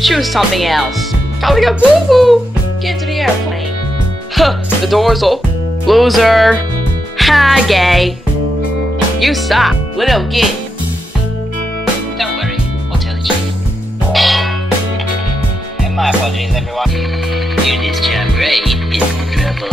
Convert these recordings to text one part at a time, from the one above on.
Choose something else. Calling a boo boo. Get to the airplane. Huh, the door's open. Loser. Ha, gay. You suck. Little git. Don't worry, I'll tell the chief. And my apologies, everyone. Doing this job right is trouble.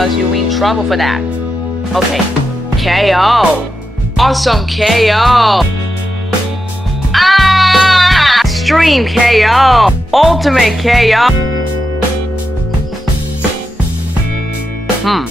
Because you in trouble for that. Okay. KO. Awesome KO. Ah! Extreme KO. Ultimate KO. Hmm.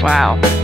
Wow.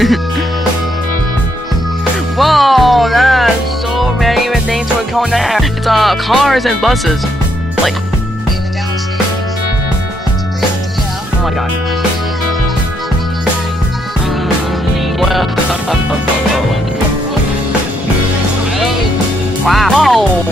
Whoa, that's so many different things for going there. It's uh cars and buses. Like oh my god. Wow. Whoa.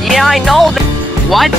Yeah, I know that. What?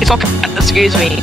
It's okay. Excuse me.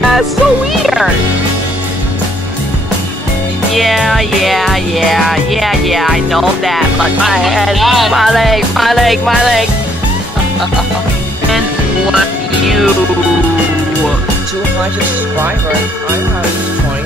That's so weird. Yeah, yeah, yeah, yeah, yeah, I know that, but my oh head, my leg, my leg, my leg. and what you? 200 subscribers. I have